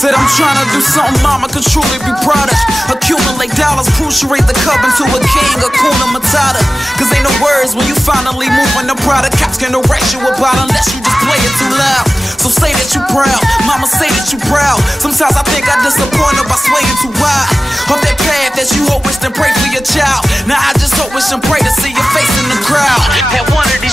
Said I'm trying to do something mama could truly be proud of. Accumulate dollars, cruciate the cub into a king, Hakuna Matata. Cause ain't no words when you finally move on the product. Cops can arrest you about unless you just play it too loud. So say that you proud, mama say that you proud. Sometimes I think I disappoint her by swaying too wide. Up that path that you hope and pray for your child. Now I just hope wish and pray to see your face in the crowd. At one of these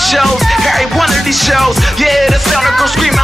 shows, every one of these shows, yeah, the sound of girls screaming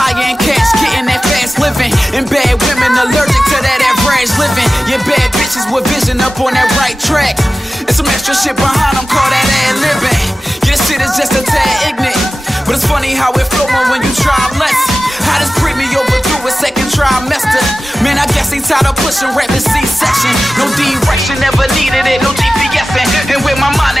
to Italian cash, getting that fast living. And bad women allergic to that average living. Your bad bitches with vision up on that right track. And some extra shit behind them, call that ad libbing. Your shit is just a tad ignorant. But it's funny how it flowing when you try less. How does bring me overdue a second trimester? Man, I guess he tired of pushing rapid C-section. No direction, never needed it, no GPSing. And with my mind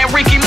and Ricky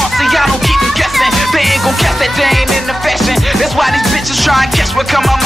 don't keep them guessing. They ain't gon' catch that, they ain't in the fashion. That's why these bitches try and catch what come on my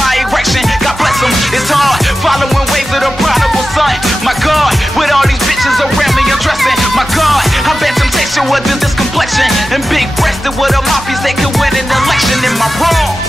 And big breasted with a mafias, they could win an election. Am I wrong?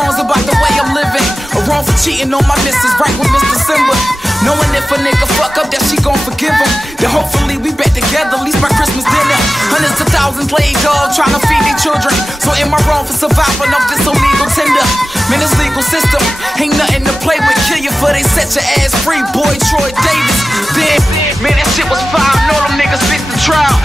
Songs about the way I'm living? Or wrong for cheating on my missus right with Mr. Simba? Knowing if a nigga fuck up that she gon' forgive him. Then hopefully we back together, at least by Christmas dinner. Hundreds of thousands laid dog trying to feed their children. So am I wrong for surviving off this illegal tender? Man, this legal system ain't nothing to play with. Kill you for they set your ass free, boy Troy Davis. Damn, man, that shit was fire. Know them niggas fixed the trial.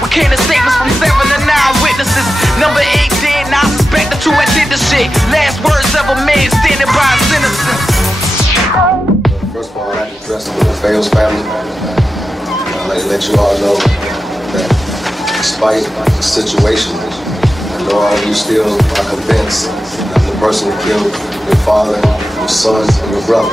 We came shit. Last words of a man standing by his innocence. First of all, I address the Fails family. I'd like to let you all know that despite the situation, I know all of you still are convinced that the person who killed your father, your son, and your brother.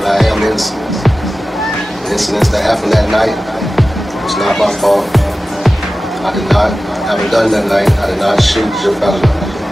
But I am innocent. The incidents that happened that night was not my fault. I did not, I haven't done that night, I did not shoot your family.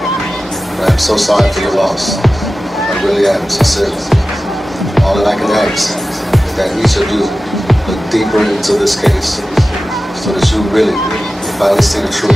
I'm so sorry for your loss. I really am, sincerely. All that I can ask is that each of you look deeper into this case so that you really finally see the truth.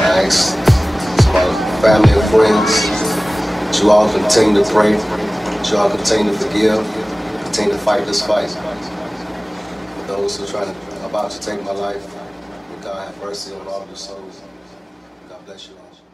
I ask to my family and friends that you all continue to pray, that you all continue to forgive, continue to fight this fight. For those who are trying to, about to take my life, may God have mercy on all of your souls. God bless you all.